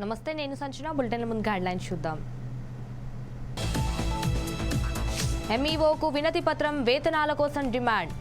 నమస్తే నేను సంచన. బులెటిన్ ముందు గైడ్ చూద్దాం. ఎంఈఓకు వినతి పత్రం వేతనాల కోసం డిమాండ్.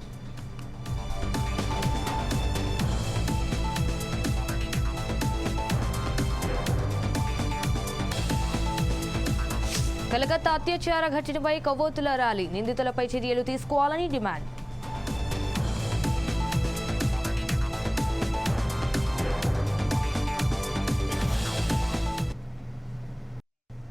కలకత్తా అత్యాచార ఘటనపై కొవ్వొత్తుల ర్యాలీ. నిందితులపై చర్యలు తీసుకోవాలని డిమాండ్.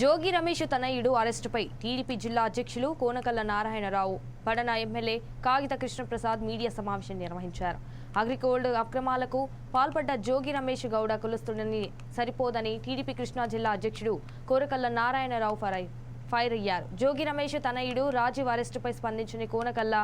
జోగి రమేష్ తనయుడు అరెస్టుపై టీడీపీ జిల్లా అధ్యక్షులు కోనకల్ల నారాయణరావు పడన ఎమ్మెల్యే కాగిత కృష్ణప్రసాద్ మీడియా సమావేశం నిర్వహించారు. అగ్రికోల్డ్ అక్రమాలకు పాల్పడ్డ జోగి రమేష్ గౌడ కులస్తుడని సరిపోదని టీడీపీ కృష్ణా జిల్లా అధ్యక్షుడు కోరకల్ల నారాయణరావు ఫరై ఫైర్ అయ్యారు. జోగి రమేష్ తనయుడు రాజీవ్ అరెస్టుపై స్పందించిన కోనకల్లా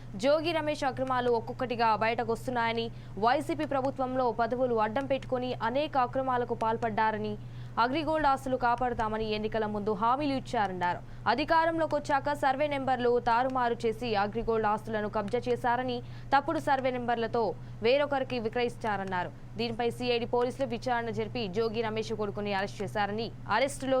జోగి రమేష్ అక్రమాలు ఒక్కొక్కటిగా బయటకు వస్తున్నాయని వైసీపీ ప్రభుత్వంలో పదవులు అడ్డం పెట్టుకుని అనేక అక్రమాలకు పాల్పడ్డారని అగ్రిగోల్డ్ ఆస్తులు కాపాడుతామని ఎన్నికల ముందు హామీలు ఇచ్చారన్నారు. అధికారంలోకి వచ్చాక సర్వే నెంబర్లు తారుమారు చేసి అగ్రిగోల్డ్ ఆస్తులను కబ్జా చేశారని తప్పుడు సర్వే నెంబర్లతో వేరొకరికి విక్రయిస్తారన్నారు. దీనిపై సిఐడి పోలీసులు విచారణ జరిపి జోగి రమేష్ కొడుకుని అరెస్ట్ చేశారని అరెస్టులో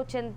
చంద్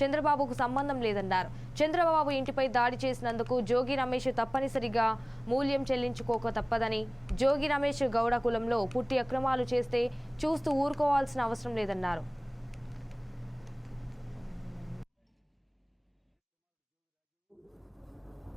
చంద్రబాబుకు సంబంధం లేదన్నారు. చంద్రబాబు ఇంటిపై దాడి చేసినందుకు జోగి రమేష్ తప్పనిసరిగా మూల్యం చెల్లించుకోక తప్పదని జోగి రమేష్ గౌడ కులంలో పుట్టి అక్రమాలు చేస్తే చూస్తూ ఊరుకోవాల్సిన అవసరం లేదన్నారు.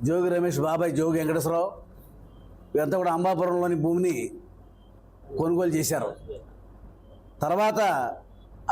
జోగి రమేష్ బాబాయ్ జోగి వెంకటేశ్వరరావు వీరంతా కూడా అంబాపురంలోని భూమిని కొనుగోలు చేశారు. తర్వాత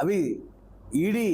అవి ఈడీ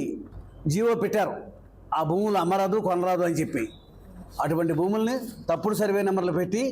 జీవో పెట్టారు. ఆ భూములు అమ్మరాదు కొనరాదు అని చెప్పి. అటువంటి భూముల్ని తప్పుడు సర్వే నెంబర్లు పెట్టి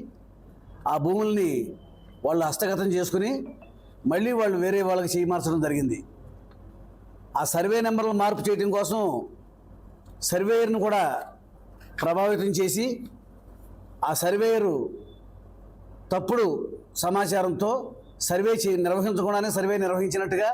ఆ భూముల్ని వాళ్ళు హస్తగతం చేసుకుని మళ్ళీ వాళ్ళు వేరే వాళ్ళకి చేయమార్చడం జరిగింది. ఆ సర్వే నెంబర్లు మార్పు చేయడం కోసం సర్వేయర్ను కూడా ప్రభావితం చేసి ఆ సర్వేయరు తప్పుడు సమాచారంతో సర్వే చే నిర్వహించకుండానే సర్వే నిర్వహించినట్టుగా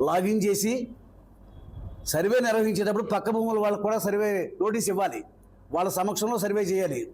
లాగిన్ చేసి సర్వే నిర్వహించేటప్పుడు పక్క భూముల వాళ్ళకు కూడా సర్వే నోటీస్ ఇవ్వాలి. వాళ్ళ సమక్షంలో సర్వే చేయాలి.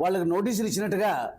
వాళ్ళకి నోటీసులు ఇచ్చినట్టుగా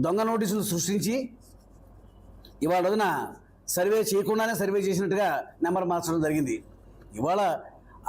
దొంగ నోటీసులు సృష్టించి ఇవాళ రోజున సర్వే చేయకుండానే సర్వే చేసినట్టుగా నెంబర్ మార్చడం జరిగింది. ఇవాళ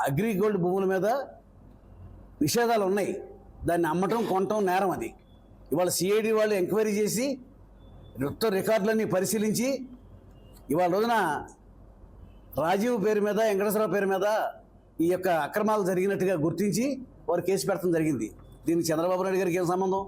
అగ్రిగోల్డ్ భూముల మీద నిషేధాలు ఉన్నాయి. దాన్ని అమ్మటం కొనటం నేరం అది. ఇవాళ సిఐడి వాళ్ళు ఎంక్వైరీ చేసి మొత్తం రికార్డులన్నీ పరిశీలించి ఇవాళ రోజున రాజీవ్ పేరు మీద వెంకటేశ్వరరావు పేరు మీద ఈ యొక్క అక్రమాలు జరిగినట్టుగా గుర్తించి వారు కేసు పెడతాం జరిగింది. దీనికి చంద్రబాబు నాయుడు గారికి ఏం సంబంధం?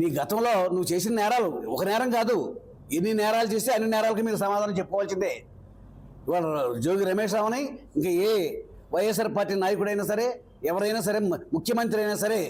నీ గతంలో నువ్వు చేసిన నేరాలు ఒక నేరం కాదు. ఎన్ని నేరాలు చేస్తే అన్ని నేరాలకి మీరు సమాధానం చెప్పుకోవాల్సిందే. ఇవాళ జోగి రమేష్ రావుని ఇంకా ఏ వైఎస్ఆర్ పార్టీ నాయకుడైనా సరే ఎవరైనా సరే ముఖ్యమంత్రి అయినా సరే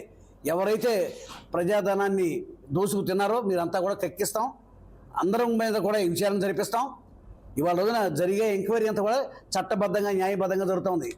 ఎవరైతే ప్రజాధనాన్ని దోసుకు తిన్నారో మీరంతా కూడా కక్కిస్తాం. అందరం మీద కూడా ఈ విచారణ జరిపిస్తాం. ఇవాళ రోజున జరిగే ఎంక్వైరీ అంతా కూడా చట్టబద్ధంగా న్యాయబద్ధంగా జరుగుతుంది.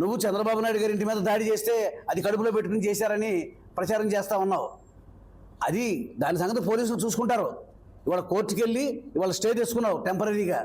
నువ్వు చంద్రబాబు నాయుడు గారి ఇంటి మీద దాడి చేస్తే అది కడుపులో పెట్టుకుని చేశారని ప్రచారం చేస్తూ ఉన్నావు. అది దాని సంగతి పోలీసులు చూసుకుంటారు. ఇవాళ కోర్టుకి వెళ్ళి ఇవాళ స్టే తెచ్చుకున్నావు టెంపరీగా.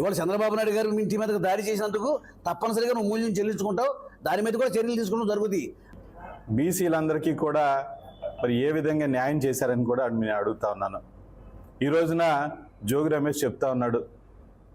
ఇవాళ చంద్రబాబు నాయుడు గారు మీ ఇంటి మీదకి దాడి చేసినందుకు తప్పనిసరిగా నువ్వు మూల్యం చెల్లించుకుంటావు. దాని మీద కూడా చర్యలు తీసుకోవడం జరుగుతుంది బీసీలందరికీ కూడా మరి ఏ విధంగా న్యాయం చేశారని కూడా నేను అడుగుతా ఉన్నాను. ఈ రోజున జోగి రమేష్ చెప్తా ఉన్నాడు.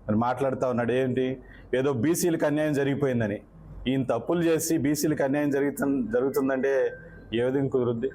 మరి మాట్లాడుతూ ఉన్నాడు. ఏంటి? ఏదో బీసీలకు అన్యాయం జరిగిపోయిందని. ఈయన తప్పులు చేసి బీసీలకు అన్యాయం జరుగుతు జరుగుతుందంటే ఏ విధంగా కుదురుద్ది?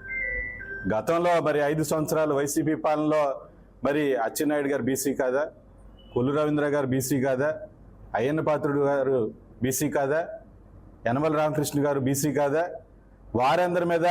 గతంలో మరి ఐదు సంవత్సరాలు వైసీపీ పాలనలో మరి అచ్చెన్నాయుడు గారు బీసీ కాదా? కొల్లు రవీంద్ర గారు బీసీ కాదా? అయ్యన్న పాత్రుడు గారు బీసీ కాదా? యనమల రామకృష్ణ గారు బీసీ కాదా? వారందరి మీద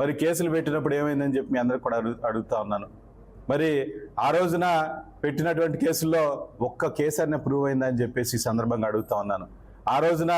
మరి కేసులు పెట్టినప్పుడు ఏమైందని చెప్పి మీ అందరికి కూడా అడుగు అడుగుతా ఉన్నాను. మరి ఆ రోజున పెట్టినటువంటి కేసుల్లో ఒక్క కేసు అనే ప్రూవ్ అయిందని చెప్పేసి ఈ సందర్భంగా అడుగుతా ఉన్నాను. ఆ రోజున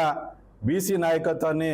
బీసీ నాయకత్వాన్ని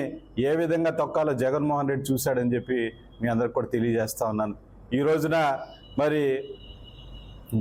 ఏ విధంగా తొక్కాలో జగన్మోహన్ రెడ్డి చూశాడని చెప్పి మీ అందరికి కూడా తెలియజేస్తా ఉన్నాను. ఈ రోజున మరి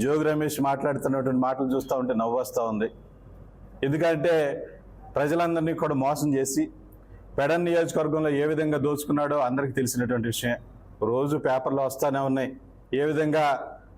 జోగి రమేష్ మాట్లాడుతున్నటువంటి మాటలు చూస్తూ ఉంటే నవ్వు ఉంది. ఎందుకంటే ప్రజలందరినీ కూడా మోసం చేసి పెడన్ నియోజకవర్గంలో ఏ విధంగా దోచుకున్నాడో అందరికీ తెలిసినటువంటి విషయం. రోజు పేపర్లో వస్తూనే ఉన్నాయి. ఏ విధంగా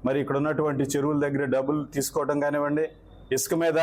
మరి ఇక్కడ ఉన్నటువంటి చెరువుల దగ్గర డబ్బులు తీసుకోవడం కానివ్వండి ఇసుక మీద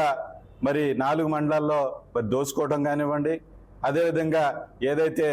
మరి నాలుగు మండలాల్లో మరి దోచుకోవడం కానివ్వండి అదేవిధంగా ఏదైతే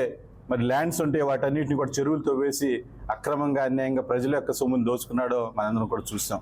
మరి ల్యాండ్స్ ఉంటే వాటన్నిటిని కూడా చెరువులతో వేసి అక్రమంగా అన్యాయంగా ప్రజల యొక్క సొమ్మును దోచుకున్నాడో మనందరం కూడా చూసాం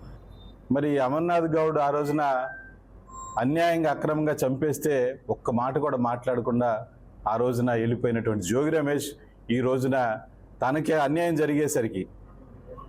మరి అమర్నాథ్ గౌడ్ ఆ రోజున అన్యాయంగా అక్రమంగా చంపేస్తే ఒక్క మాట కూడా మాట్లాడకుండా ఆ రోజున వెళ్ళిపోయినటువంటి జోగి రమేష్ ఈ రోజున తనకే అన్యాయం జరిగేసరికి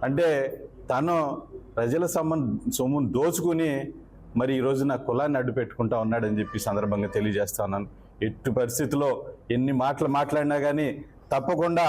అంటే తను ప్రజల సొమ్ము సొమ్మును దోచుకుని మరి ఈరోజు నా కులాన్ని అడ్డు పెట్టుకుంటా ఉన్నాడని చెప్పి సందర్భంగా తెలియజేస్తా ఉన్నాను. ఎట్టి పరిస్థితిలో ఎన్ని మాటలు మాట్లాడినా కానీ తప్పకుండా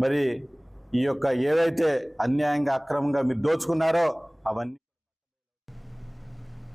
మరి ఈ యొక్క ఏవైతే అన్యాయంగా అక్రమంగా మీరు దోచుకున్నారో అవన్నీ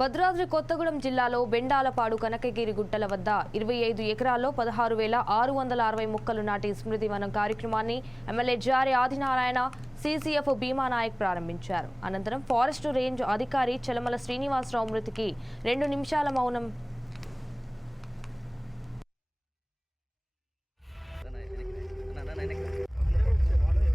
భద్రాద్రి కొత్తగూడెం జిల్లాలో బెండాలపాడు కనకగిరి గుట్టల వద్ద ఇరవై ఐదు ఎకరాల్లో పదహారు వేల ఆరు వందల అరవై మొక్కలు నాటి స్మృతి వనం కార్యక్రమాన్ని ఎమ్మెల్యే జారి ఆదినారాయణ సీసీఎఫ్ భీమా నాయక్ ప్రారంభించారు. అనంతరం ఫారెస్ట్ రేంజ్ అధికారి చలమల శ్రీనివాసరావు మృతికి రెండు నిమిషాల మౌనం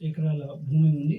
ఎకరాల భూమి ఉంది.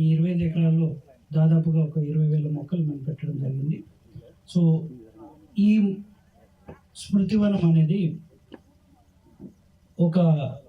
ఈ ఇరవై ఐదు ఎకరాల్లో దాదాపుగా ఒక ఇరవై వేల మొక్కలు మేము పెట్టడం జరిగింది. సో ఈ స్మృతివనం అనేది ఒక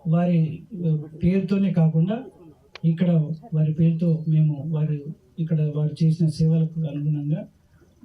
వారి పేరుతోనే కాకుండా ఇక్కడ వారి పేరుతో మేము వారు ఇక్కడ వారు చేసిన సేవలకు అనుగుణంగా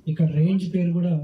ఇక్కడ రేంజ్ పేరు కూడా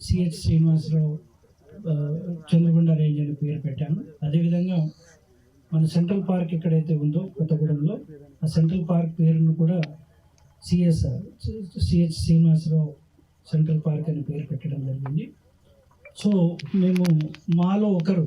సిహెచ్ శ్రీనివాసరావు చంద్రగొండ రేంజ్ అని పేరు పెట్టాను అదేవిధంగా మన సెంట్రల్ పార్క్ ఎక్కడైతే ఉందో కొత్తగూడెంలో ఆ సెంట్రల్ పార్క్ పేరును కూడా CSR CH Srinivasarao central park అని పేరు పెట్టడం జరిగింది. సో మేము మాలో ఒకరు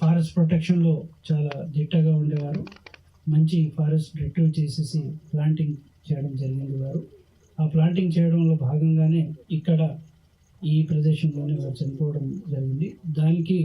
ఫారెస్ట్ ప్రొటెక్షన్లో చాలా దిట్టగా ఉండేవారు. మంచి ఫారెస్ట్ రిట్రీవ్ చేసేసి ప్లాంటింగ్ చేయడం జరిగింది వారు. ఆ ప్లాంటింగ్ చేయడంలో భాగంగానే ఇక్కడ ఈ ప్రదేశంలోనే వారు చనిపోవడం జరిగింది. దానికి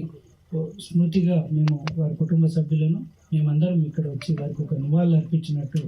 స్మృతిగా మేము వారి కుటుంబ సభ్యులను మేమందరం ఇక్కడ వచ్చి వారికి ఒక నివాళులు అర్పించినట్టు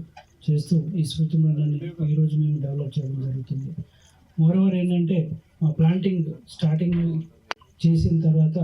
చేస్తూ ఈ స్మృతి మండలాన్ని ఈరోజు మేము డెవలప్ చేయడం జరుగుతుంది. మోరోవర్ ఏంటంటే మా ప్లాంటింగ్ స్టార్టింగ్ చేసిన తర్వాత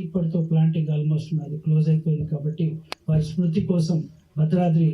ఇప్పటితో ప్లాంటింగ్ ఆల్మోస్ట్ నాది క్లోజ్ అయిపోయింది కాబట్టి వారి స్మృతి కోసం భద్రాద్రి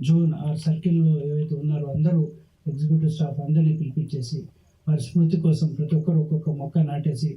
జోన్ ఆ సర్కిల్లో ఏవైతే ఉన్నారో అందరూ ఎగ్జిక్యూటివ్ స్టాఫ్ అందరినీ పిలిపించేసి వారి స్మృతి కోసం ప్రతి ఒక్కరు ఒక్కొక్క మొక్క నాటేసి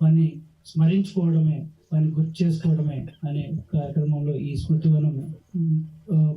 వారిని స్మరించుకోవడమే వారిని గుర్తు చేసుకోవడమే అనే కార్యక్రమంలో ఈ స్మృతివనం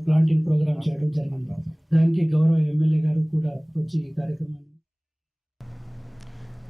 ప్లాంటింగ్ ప్రోగ్రామ్ చేయడం జరిగింది. దానికి గౌరవ ఎమ్మెల్యే గారు కూడా వచ్చి ఈ కార్యక్రమాన్ని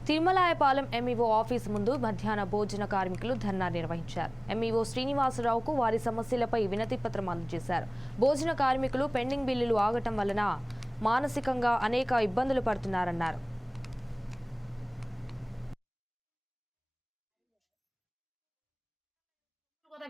తిరుమలాయపాలెం ఎంఈఓ ఆఫీస్ ముందు మధ్యాహ్న భోజన కార్మికులు ధర్నా నిర్వహించారు. ఎంఈఓ శ్రీనివాసరావుకు వారి సమస్యలపై వినతి పత్రం అందజేశారు. భోజన కార్మికులు పెండింగ్ బిల్లులు ఆగటం వలన మానసికంగా అనేక ఇబ్బందులు పడుతున్నారన్నారు.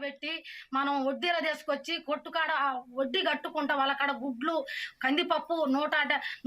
పెట్టి మనం వడ్డీల తీసుకొచ్చి కొట్టుకాడ వడ్డీ కట్టుకుంటాం. వాళ్ళకాడ గుడ్లు కందిపప్పు నూట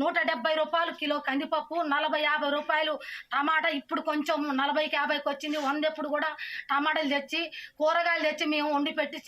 నూట డెబ్బై రూపాయలు కిలో కందిపప్పు నలభై యాభై రూపాయలు టమాటా. ఇప్పుడు కొంచెం నలభైకి యాభైకి వచ్చింది. వందెప్పుడు కూడా టమాటాలు తెచ్చి కూరగాయలు తెచ్చి మేము వండి పెట్టి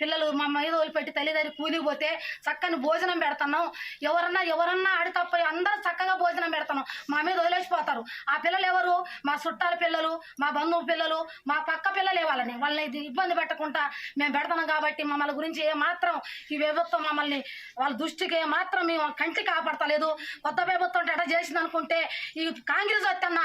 పిల్లలు మా మీద పెట్టి తల్లిదండ్రి కూలిపోతే చక్కని భోజనం పెడుతున్నాం ఎవరన్నా ఎవరన్నా ఆడి తప్ప అందరూ చక్కగా భోజనం పెడుతున్నాం మా మీద వదిలేసిపోతారు. ఆ పిల్లలు ఎవరు? మా చుట్టాల పిల్లలు మా బంధువు పిల్లలు మా పక్క పిల్లలే వాళ్ళని. వాళ్ళని ఇది ఇబ్బంది పెట్టకుండా మేము పెడతాం కాబట్టి మమ్మల్ని గురించి ఏ మాత్రం ఈ ప్రభుత్వం మమ్మల్ని వాళ్ళ దృష్టికి ఏ మాత్రం మేము కంటి కాపాడతలేదు కొత్త ప్రభుత్వం అంటే ఎట్లా చేసింది అనుకుంటే ఈ కాంగ్రెస్ వస్తన్న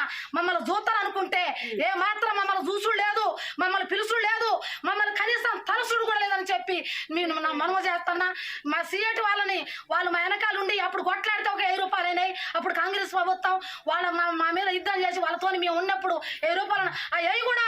మమ్మల్ని చూస్తారు అనుకుంటే ఏ మాత్రం మమ్మల్ని చూసుడు లేదు మమ్మల్ని పిలుచుడు లేదు మమ్మల్ని కనీసం తలసుడు కూడా లేదని చెప్పి నేను నా మనవ చేస్తున్నా. మా సీఎట్ వాళ్ళని వాళ్ళు మా వెనకాల ఉండి అప్పుడు కొట్లాడితే ఒక వెయ్యి రూపాయలు అయినాయి. అప్పుడు కాంగ్రెస్ ప్రభుత్వం వాళ్ళ మా మీద యుద్ధం చేసి వాళ్ళతో మేము ఉన్నప్పుడు వెయ్యి రూపాయలు ఆ వెయ్యి కూడా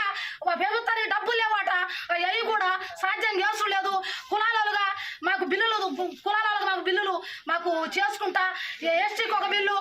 ప్రభుత్వానికి డబ్బులు లేవాట. ఆ వెయ్యి కూడా సాధ్యం చేసుడు లేదు. కులాలుగా మాకు బిల్లులు కులాలుగా మాకు బిల్లులు మాకు చేసుకుంటా. ఎస్టీకి ఒక బిల్లు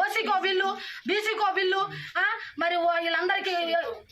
ఓసీకో బిల్లు బీసీకో బిల్లు ఆ, మరి వీళ్ళందరికీ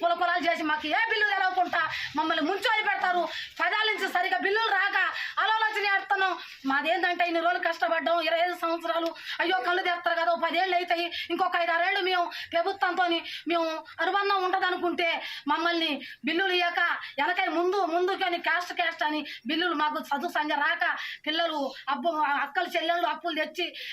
కుల కులాలు చేసి మాకు ఏ బిల్లు తెలవకుండా మమ్మల్ని ముంచోని పెడతారు. పదాల నుంచి సరిగా బిల్లులు రాక ఆలోచన చేస్తున్నాం మాదేంటంటే ఇన్ని రోజులు కష్టపడ్డాం ఇరవై ఐదు సంవత్సరాలు అయ్యో కళ్ళు తెస్తారు కదా పదేళ్ళు అవుతాయి ఇంకొక ఐదు ఆరేళ్ళు మేము ప్రభుత్వంతో మేము అనుబంధం ఉండదనుకుంటే మమ్మల్ని బిల్లులు ఇవ్వక వెనకై ముందు ముందుకని క్యాస్ట్ క్యాస్ట్ అని బిల్లులు మాకు చదువు సంజ రాక పిల్లలు అప్పు అక్కలు చెల్లెళ్ళు అప్పులు తెచ్చి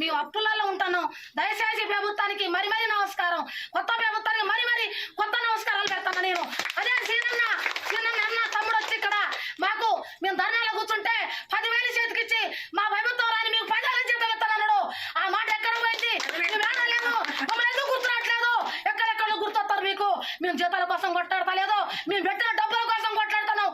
మేము అప్పులలో ఉంటున్నాం దయచేసి ప్రభుత్వానికి మరి మరి నమస్కారం. కొత్త ప్రభుత్వం మరి మరి కొత్త నమస్కారాలు పెడతాను నేను అదే సీనన్న సీనన్న అన్న తమ్ముడు వచ్చి ఇక్కడ మాకు మేము ధర్నాలో కూర్చుంటే పదివేలు చేతికిచ్చి మా ప్రభుత్వం రాని మీకు పదివేల జీతం ఇస్తానన్నాడు ఆ మాట ఎక్కడ పోయింది మేము ఏడలేదు మమ్మల్ని ఎందుకు గుర్తురావట్లేదు ఎక్కడెక్కడ గుర్తొస్తారు మీకు మేము జీతాలు కొట్లాడతలేదు మేము పెట్టిన డబ్బుల కోసం కొట్లాడుతున్నాం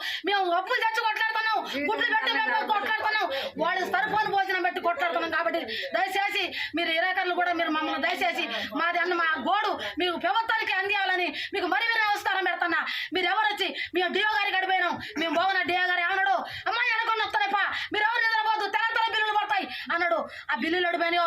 మేము అప్పులు తెచ్చి కొట్లాడుతున్నాం గుడ్లు పెట్టి మేము కొట్లాడుతున్నాం వాళ్ళు సరిపోని భోజనం పెట్టి కొట్లాడుతున్నాం కాబట్టి దయచేసి మీరు ఇరాకర్లు కూడా మీరు మమ్మల్ని దయచేసి మాది అన్న మా గోడు మీకు ప్రభుత్వానికి అందియాలని మీకు మరి మీరు నమస్కారం పెడుతున్నా మీరు ఎవరు వచ్చి మేము డిఓ గారికి గడిపోయినాం మేము బాగున్నా డిఓ గారి అన్నాడు. అమ్మాయి అనుకుని వస్తాయిపా మీరు ఎవరు నిద్రపోదు. తెల్ల బిల్లులు పడతాయి అన్నాడు. ఆ బిల్లులు అడిపోయినాయో.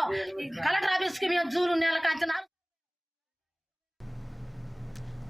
కలెక్టర్ ఆఫీస్కి మేము జూలు నెల కాంచిన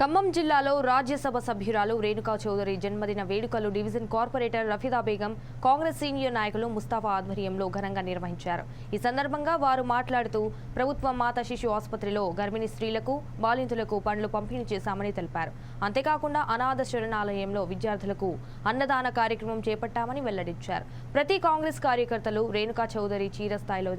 ఖమ్మం జిల్లాలో రాజ్యసభ సభ్యురాలు రేణుకా చౌదరి జన్మదిన వేడుకలు division corporator Rafida Begum Congress senior నాయకులు ముస్తాఫా ఆధ్వర్యంలో ఘనంగా నిర్వహించారు. ఈ సందర్భంగా వారు మాట్లాడుతూ ప్రభుత్వ మాతా శిశు ఆసుపత్రిలో గర్భిణీ స్త్రీలకు బాలింతులకు పండ్లు పంపిణీ చేశామని తెలిపారు. అంతేకాకుండా అనాథ శరణాలయంలో విద్యార్థులకు అన్నదాన కార్యక్రమం చేపట్టామని వెల్లడించారు. ప్రతి కాంగ్రెస్ కార్యకర్తలు రేణుకా చౌదరి చీరస్థాయిలో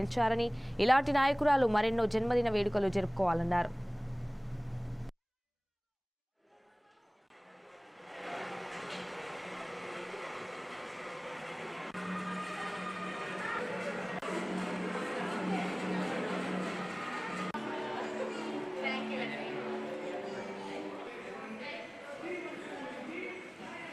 నిలిచారని ఇలాంటి నాయకురాలు మరెన్నో జన్మదిన వేడుకలు జరుపుకోవాలన్నారు.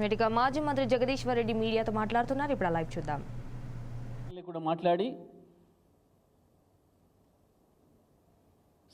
వేదిక మాజీ మంత్రి జగదీశ్వర్ రెడ్డి మీడియాతో మాట్లాడుతున్నారు. ఇప్పుడు లైవ్ చూద్దాం. కూడా మాట్లాడి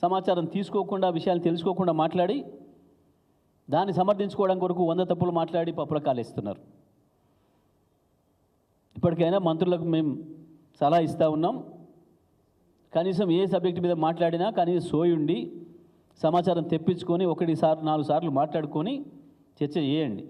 సమాచారం తీసుకోకుండా విషయాలు తెలుసుకోకుండా మాట్లాడి దాన్ని సమర్థించుకోవడం కొరకు వంద తప్పులు మాట్లాడి పప్పుల కాలేస్తున్నారు. ఇప్పటికైనా మంత్రులకు మేము సలహా ఇస్తూ ఉన్నాం. కనీసం ఏ సబ్జెక్ట్ మీద మాట్లాడినా కనీసం సోయుండి సమాచారం తెప్పించుకొని ఒకటి సార్ నాలుగు సార్లు మాట్లాడుకొని చర్చ చేయండి.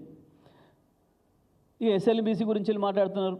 ఇక ఎస్ఎల్బీసీ గురించి మాట్లాడుతున్నారు.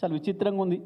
చాలా విచిత్రంగా ఉంది.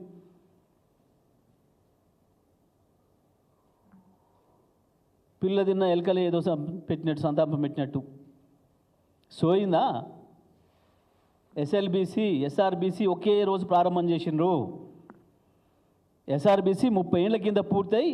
పిల్ల తిన్న ఎలకలు ఏదో పెట్టినట్టు సంతాపం పెట్టినట్టు. సోయిందా ఎస్ఎల్బీసీ ఎస్ఆర్బీసీ ఒకే రోజు ప్రారంభం చేసిండ్రు. ఎస్ఆర్బీసీ ముప్పై ఏళ్ళ కింద పూర్తయి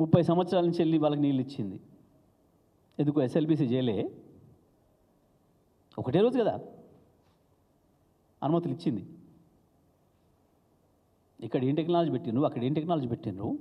ముప్పై సంవత్సరాల నుంచి వెళ్ళి వాళ్ళకి నీళ్ళు ఇచ్చింది. ఎందుకు ఎస్ఎల్బీసీ చేయలే? ఒకటే రోజు కదా. అనుమతులు ఇచ్చింది. ఇక్కడ ఏం టెక్నాలజీ పెట్టిండ్రు? అక్కడ ఏం టెక్నాలజీ పెట్టిండ్రు?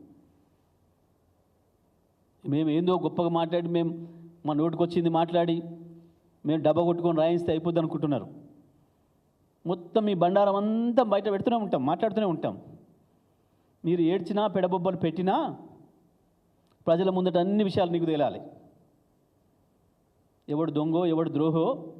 మేము ఏందో గొప్పగా మాట్లాడి మేము మా నోటికి వచ్చింది మాట్లాడి మేము డబ్బా కొట్టుకొని రాయిస్తే అయిపోద్ది అనుకుంటున్నారు. మొత్తం మీ బండారం అంతా బయట పెడుతూనే ఉంటాం మాట్లాడుతూనే ఉంటాం. మీరు ఏడ్చినా పెడబొబ్బలు పెట్టినా ప్రజల ముందట అన్ని విషయాలు నీకు తేలాలి. ఎవడు దొంగో ఎవడు ద్రోహో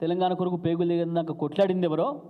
తెలంగాణ కొరకు పేగులు దిగదాక కొట్లాడింది ఎవరో?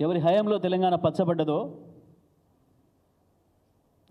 ఎవరి హయాంలో తెలంగాణ పచ్చబడ్డదో?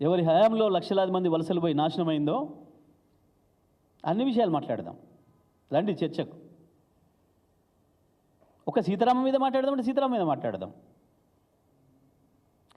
ఎవరి హయాంలో లక్షలాది మంది వలసలు పోయి నాశనమైందో? అన్ని విషయాలు మాట్లాడదాం. రండి చర్చకు. ఒక సీతారామ మీద మాట్లాడదాం అంటే సీతారామ మీద మాట్లాడదాం.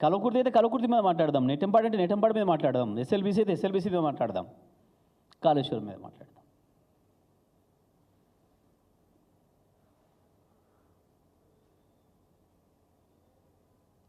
కలవకుర్తి అయితే కలవకుర్తి మీద మాట్లాడదాం. నెట్టంపాడు అంటే నెట్టంపాడు మీద మాట్లాడదాం. ఎస్ఎల్బీసీ అయితే ఎస్ఎల్బీసీ మీద మాట్లాడదాం. కాళేశ్వరం మీద మాట్లాడదాం.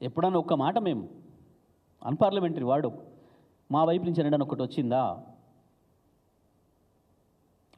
ఎప్పుడన్నా ఒక్క మాట మేము అన్పార్లమెంటరీ వాడు మా వైపు నుంచి అనడానికి ఒకటి వచ్చిందా?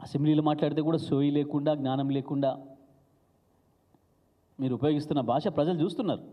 అసెంబ్లీలో మాట్లాడితే కూడా సోయి లేకుండా జ్ఞానం లేకుండా మీరు ఉపయోగిస్తున్న భాష ప్రజలు చూస్తున్నారు.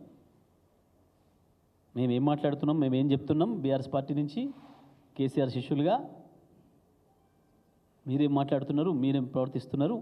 మేము ఏం మాట్లాడుతున్నాం మేము ఏం చెప్తున్నాం? బీఆర్ఎస్ పార్టీ నుంచి కేసీఆర్ శిష్యులుగా మీరేం మాట్లాడుతున్నారు మీరేం ప్రవర్తిస్తున్నారు?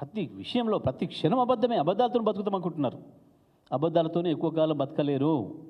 ప్రతి విషయంలో ప్రతి క్షణం అబద్ధమే. అబద్ధాలతో బతుకుతాం అనుకుంటున్నారు. అబద్ధాలతోనే ఎక్కువ కాలం బతకలేరు.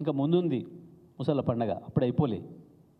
ఇంకా ముందుంది ముసల పండగ. అప్పుడు అయిపోలే.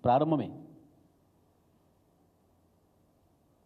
ప్రారంభమే.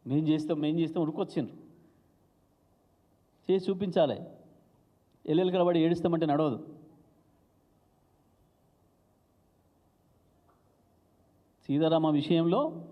మేం చేస్తాం మేం చేస్తాం ఉడుకొచ్చిండ్రు చేసి చూపించాలి. ఎల్లెలు కలబడి ఏడుస్తామంటే నడవదు. సీతారామ విషయంలో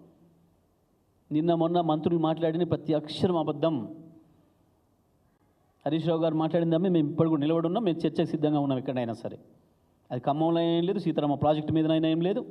నిన్న మొన్న మంత్రులు మాట్లాడిన ప్రతి అక్షరం అబద్ధం. హరీష్ రావు గారు మాట్లాడిందమ్మే మేము ఇప్పుడు కూడా నిలబడి ఉన్నాం మేము చర్చకు సిద్ధంగా ఉన్నాం ఎక్కడైనా సరే. అది ఖమ్మంలో ఏం లేదు సీతారామ ప్రాజెక్టు మీదనైనా ఏం లేదు.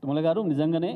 తుమ్మల గారు నిజంగానే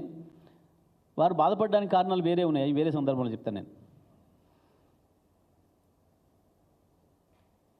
వారు బాధపడడానికి కారణాలు వేరే ఉన్నాయి వేరే సందర్భంలో చెప్తాను నేను.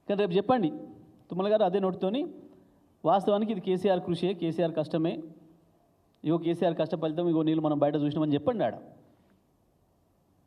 కానీ రేపు చెప్పండి. తుమ్మల గారు అదే నోటితోని వాస్తవానికి ఇది కేసీఆర్ కృషియే కేసీఆర్ కష్టమే. ఇగో కేసీఆర్ కష్ట ఫలితం ఇగో నీళ్ళు మనం బయట చూసినామని చెప్పండి ఆడ.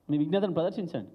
మీ విజ్ఞతను ప్రదర్శించండి.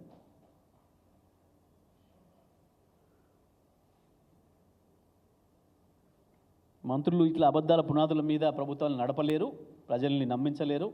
మంత్రులు ఇట్లా అబద్ధాల పునాదుల మీద ప్రభుత్వాలు నడపలేరు ప్రజల్ని నమ్మించలేరు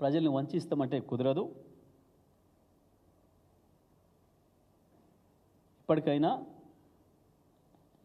ప్రజల్ని వంచిస్తామంటే కుదరదు. ఇప్పటికైనా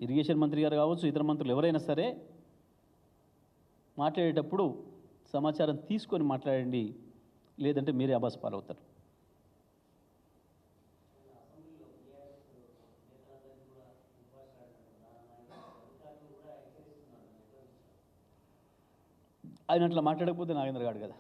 ఇరిగేషన్ మంత్రి గారు కావచ్చు ఇతర మంత్రులు ఎవరైనా సరే మాట్లాడేటప్పుడు సమాచారం తీసుకొని మాట్లాడండి. లేదంటే మీరే అబాస్ పాలవుతారు. ఆయన అట్లా మాట్లాడకపోతే నాగేంద్ర గారు కదా.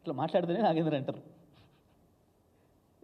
ఇట్లా మాట్లాడితేనే నాగేంద్ర అంటారు.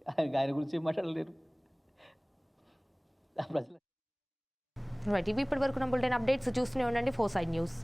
ఆయన ఆయన గురించి ఏం మాట్లాడలేరు. రైట్ ఇవి ఇప్పటి వరకు బులెటిన్ అప్డేట్స్ చూస్తూనే ఉండండి. Four side news.